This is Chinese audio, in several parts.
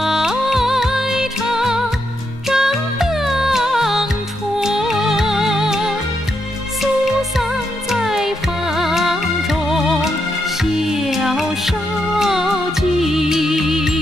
白裳正当春，苏桑在房中笑烧尽。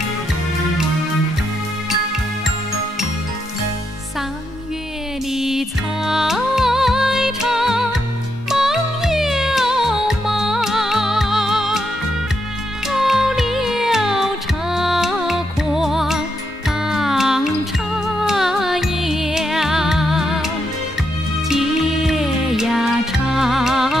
啊。